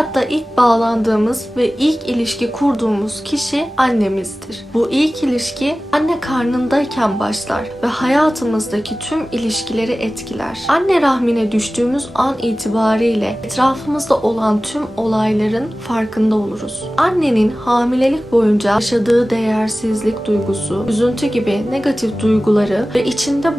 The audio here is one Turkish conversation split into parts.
Hayatta ilk bağlandığımız ve ilk ilişki kurduğumuz kişi annemizdir. Bu ilk ilişki anne karnındayken başlar ve hayatımızdaki tüm ilişkileri etkiler. Anne rahmine düştüğümüz an itibariyle etrafımızda olan tüm olayların farkında oluruz. Annenin hamilelik boyunca yaşadığı değersizlik duygusu, üzüntü gibi negatif duyguları ve içinde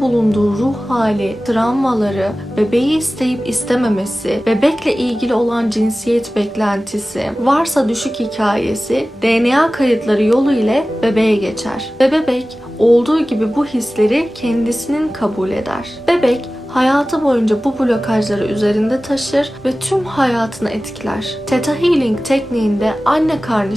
bulunduğu ruh hali, travmaları, bebeği isteyip istememesi, bebekle ilgili olan cinsiyet beklentisi, varsa düşük hikayesi DNA kayıtları yolu ile bebeğe geçer. Ve bebek olduğu gibi bu hisleri kendisinin kabul eder. Bebek hayatı boyunca bu blokajları üzerinde taşır ve tüm hayatını etkiler. Theta Healing tekniğinde anne karnı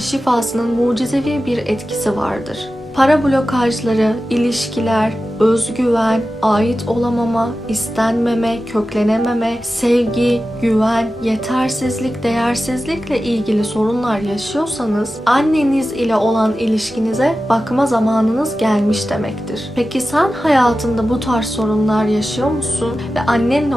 şifasının mucizevi bir etkisi vardır. Para blokajları, ilişkiler, özgüven, ait olamama, istenmeme, köklenememe, sevgi, güven, yetersizlik, değersizlikle ilgili sorunlar yaşıyorsanız anneniz ile olan ilişkinize bakma zamanınız gelmiş demektir. Peki sen hayatında bu tarz sorunlar yaşıyor musun ve annenle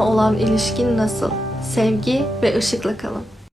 olan ilişkin nasıl? Sevgi ve ışıkla kalın.